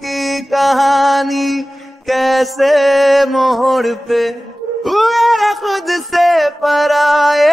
کی کہانی کیسے موڑ پہ ہوئے خود سے پرائے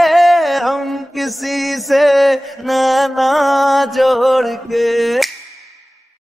ہم کسی سے نہ جوڑ کے